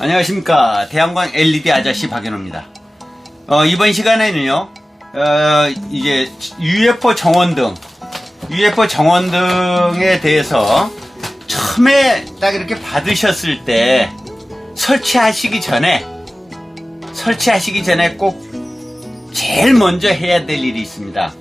안녕하십니까 대한광 LED 아저씨 박연호입니다. 어, 이번 시간에는요, 어, 이제 UFO 정원 등, UFO 정원 등에 대해서 처음에 딱 이렇게 받으셨을 때 설치하시기 전에 설치하시기 전에 꼭 제일 먼저 해야 될 일이 있습니다.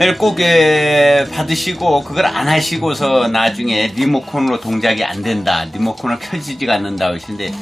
이걸 꼭 에, 받으시고 그걸 안 하시고서 나중에 리모컨으로 동작이 안 된다. 리모컨을 켜지지가 않는다 하시는데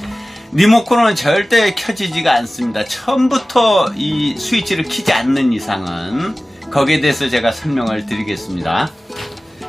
리모컨은 절대 켜지지가 않습니다. 처음부터 이 스위치를 키지 않는 이상은 거기에 대해서 제가 설명을 드리겠습니다.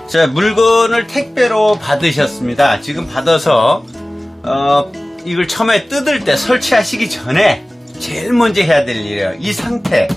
자, 물건을 택배로 받으셨습니다. 지금 받아서 어, 이걸 처음에 뜯을 때 설치하시기 전에 제일 먼저 해야 될 일이에요. 이 상태.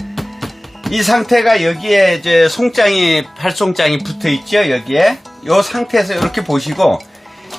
이 상태가 여기에 이제 송장이 팔송장이 붙어 있죠 여기에? 이 상태에서 이렇게 보시고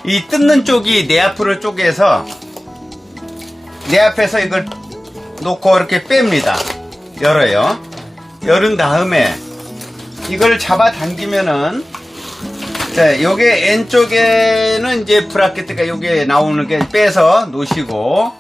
이 뜯는 쪽이 내 앞으로 쪼개서 내 앞에서 이걸 놓고 이렇게 뺍니다. 열어요. 열은 다음에 이걸 잡아 당기면은 자 요게 왼쪽에는 이제 브라켓가 요게 나오는 게 빼서 놓으시고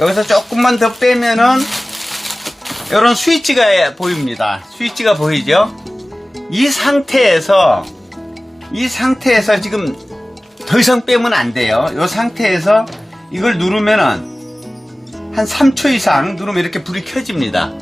여기서 조금만 더 빼면은 이런 스위치가 보입니다. 스위치가 보이죠? 이 상태에서 이 상태에서 지금 더 이상 빼면 안 돼요. 이 상태에서 이걸 누르면은 한 3초 이상 누르면 이렇게 불이 켜집니다.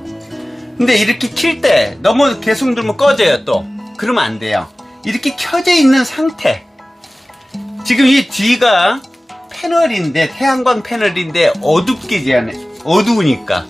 근데 이렇게 킬 때 너무 계속 누르면 꺼져요 또. 그러면 안 돼요. 이렇게 켜져 있는 상태. 지금 이 뒤가 패널인데 태양광 패널인데 어둡게 제한해. 어두우니까.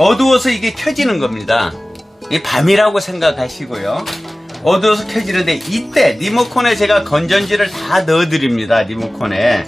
어두워서 이게 켜지는 겁니다. 이 밤이라고 생각하시고요. 어두워서 켜지는데 이때 리모컨에 제가 건전지를 다 넣어드립니다. 리모컨에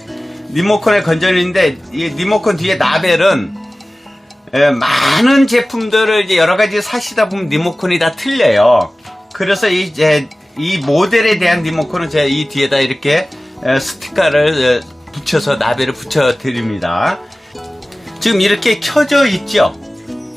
리모컨에 건전지인데 이 리모컨 뒤에 라벨은 에, 많은 제품들을 이제 여러 가지 사시다 보면 리모컨이 다 틀려요. 그래서 이제 이 모델에 대한 리모컨은 제가 이 뒤에다 이렇게 에, 스티커를 에, 붙여서 라벨을 붙여 드립니다. 지금 이렇게 켜져 있죠.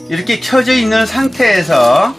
이렇게 켜져 있는 상태에서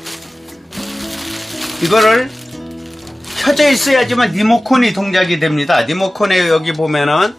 이거를 켜져 있어야지만 리모컨이 동작이 됩니다. 리모컨에 여기 보면은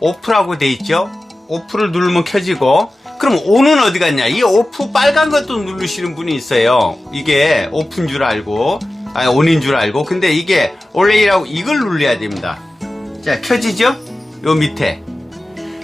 오프라고 돼 있죠. 오프를 누르면 켜지고 그럼 온은 어디 갔냐? 이 오프 빨간 것도 누르시는 분이 있어요. 이게 오프인 줄 알고 아니 온인 줄 알고 근데 이게 원래이라고 이걸 눌러야 됩니다. 자 켜지죠? 요 밑에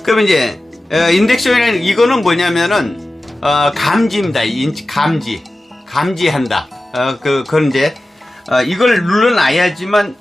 그럼 이제 어, 인덱션이라는 이거는 뭐냐면은 어, 감지입니다. 인지 감지 감지한다. 어, 그 이제 어, 이걸 눌러놔야지만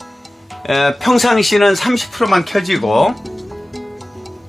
어, 평상시는 30%만 켜지고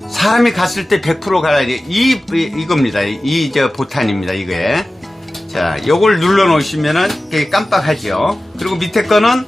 사람이 갔을 때 100% 가야 돼. 이, 이 이겁니다. 이 저 보탄입니다. 이게. 자, 요걸 눌러 놓으시면은 깜빡하죠. 그리고 밑에 거는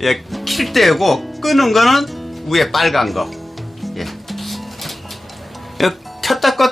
예, 킬 때고 끄는 거는 위에 빨간 거.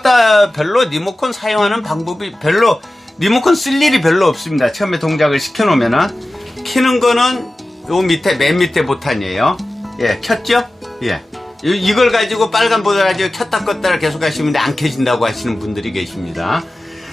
껐다 별로 리모컨 사용하는 방법이 별로 리모컨 쓸 일이 별로 없습니다. 처음에 동작을 시켜 놓으면은 키는 거는 요 밑에 맨 밑에 보탄이에요. 예, 켰죠? 예. 이- 이걸 가지고 빨간 보다 가지고 켰다 껐다를 계속 하시면 안 켜진다고 하시는 분들이 계십니다.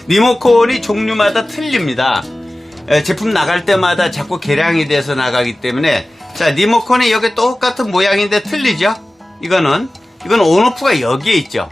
리모컨이 종류마다 틀립니다. 에, 제품 나갈 때마다 자꾸 개량이 돼서 나가기 때문에 자 리모컨이 여기 똑같은 모양인데 틀리죠? 이거는 이건 온오프가 여기에 있죠.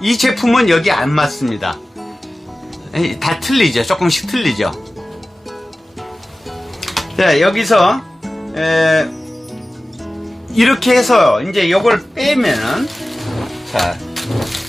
이 제품은 여기 안 맞습니다. 에, 다 틀리죠. 조금씩 틀리죠. 자 여기서 에, 이렇게 해서 이제 요걸 빼면은 자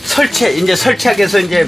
설치 이제 설치하기 위해서 이제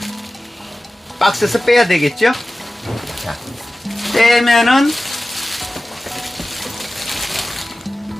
박스에서 빼야 되겠죠? 자 빼면은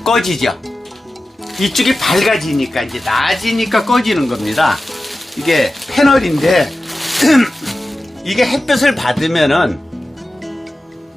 꺼지죠. 이쪽이 밝아지니까 이제 낮이니까 꺼지는 겁니다. 이게 패널인데 이게 햇볕을 받으면은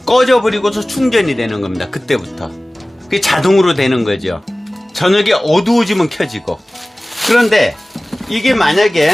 꺼져 버리고서 충전이 되는 겁니다. 그때부터. 그게 자동으로 되는 거죠. 저녁에 어두워지면 켜지고. 그런데 이게 만약에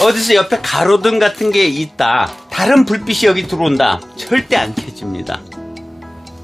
어디서 옆에 가로등 같은 게 있다. 다른 불빛이 여기 들어온다. 절대 안 켜집니다.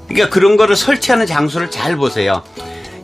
그러니까 그런 거를 설치하는 장소를 잘 보세요.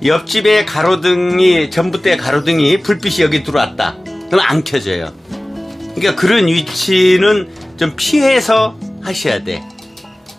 옆집에 가로등이, 전봇대 가로등이 불빛이 여기 들어왔다. 그럼 안 켜져요. 그러니까 그런 위치는 좀 피해서 하셔야 돼.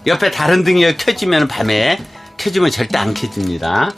옆에 다른 등이 켜지면 밤에 켜지면 절대 안 켜집니다.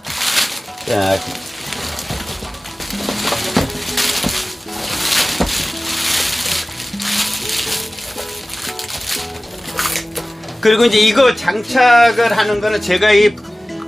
자, 그리고 이제 이거 장착을 하는 거는 제가 이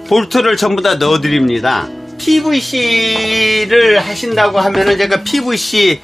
볼트를 전부 다 넣어 드립니다. PVC를 하신다고 하면은 제가 PVC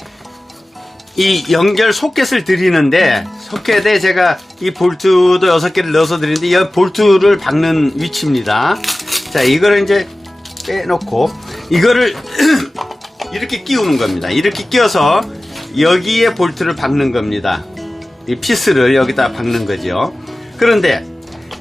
이 연결 소켓을 드리는데 소켓에 제가 이 볼트도 여섯 개를 넣어서 드리는데 이 볼트를 박는 위치입니다. 자, 이거를 이제 빼놓고 이거를 이렇게 끼우는 겁니다. 이렇게 끼워서 여기에 볼트를 박는 겁니다. 이 피스를 여기다 박는 거죠. 그런데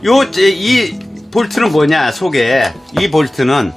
요 이 볼트는 뭐냐 속에 이 볼트는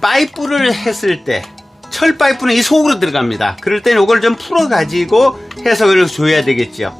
파이프를 했을 때, 철 파이프는 이 속으로 들어갑니다. 그럴 때는 이걸 좀 풀어가지고 해석을 줘야 되겠죠.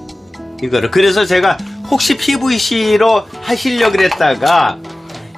이거를. 그래서 제가 혹시 PVC로 하시려고 그랬다가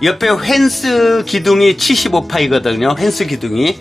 옆에 펜스 기둥이 75파이거든요. 펜스 기둥이.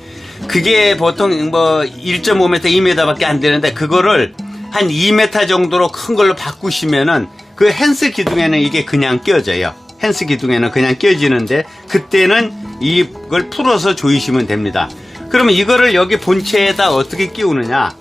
그게 보통 뭐 1.5m, 2m 밖에 안 되는데 그거를 한 2m 정도로 큰 걸로 바꾸시면은 그 헨스 기둥에는 이게 그냥 껴져요. 헨스 기둥에는 그냥 껴지는데 그때는 이걸 풀어서 조이시면 됩니다. 그러면 이거를 여기 본체에다 어떻게 끼우느냐?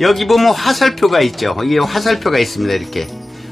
여기 보면 화살표가 있죠. 이게 화살표가 있습니다. 이렇게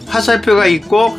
화살표가 있고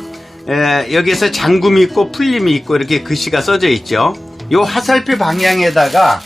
에, 여기에서 잠금이 있고 풀림이 있고 이렇게 글씨가 써져 있죠. 이 화살표 방향에다가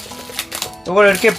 이걸 이렇게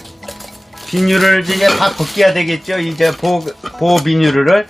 비닐을 이제 다 벗겨야 되겠죠. 이제 보호, 보호 비닐을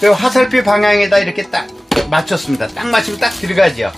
그 화살표 방향에다 이렇게 딱 맞췄습니다. 딱 맞추면 딱 들어가죠.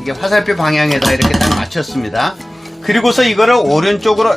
이게 화살표 방향에다 이렇게 딱 맞췄습니다. 그리고서 이거를 오른쪽으로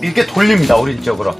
이렇게 돌립니다. 오른쪽으로.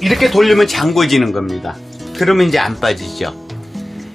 이렇게 돌리면 잠궈지는 겁니다. 그러면 이제 안 빠지죠.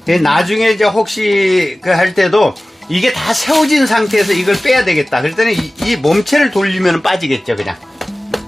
예, 나중에 이제 혹시 그 할 때도 이게 다 세워진 상태에서 이걸 빼야 되겠다. 그럴 때는 이, 이 몸체를 돌리면 빠지겠죠, 그냥.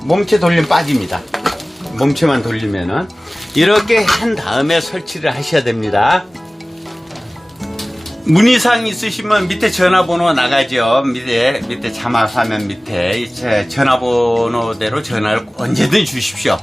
몸체 돌리면 빠집니다. 몸체만 돌리면은 이렇게 한 다음에 설치를 하셔야 됩니다. 문의사항 있으시면 밑에 전화번호 나가죠. 밑에 밑에 자막 화면 밑에 제 전화번호대로 전화를 언제든 주십시오.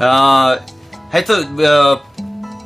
어, 하여튼 어,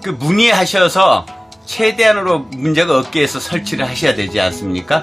그 문의하셔서 최대한으로 문제가 없게 해서 설치를 하셔야 되지 않습니까?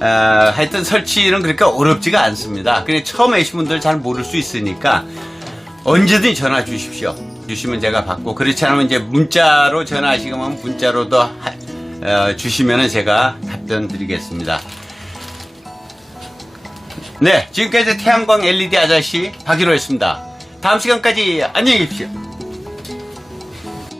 어, 하여튼 설치는 그렇게 어렵지가 않습니다. 그냥 처음 하신 분들 잘 모를 수 있으니까 언제든 전화 주십시오. 주시면 제가 받고 그렇지 않으면 이제 문자로 전화하시면 문자로도 하- 어, 주시면은 제가 답변 드리겠습니다. 네, 지금까지 태양광 LED 아저씨 박일호였습니다. 다음 시간까지 안녕히 계십시오.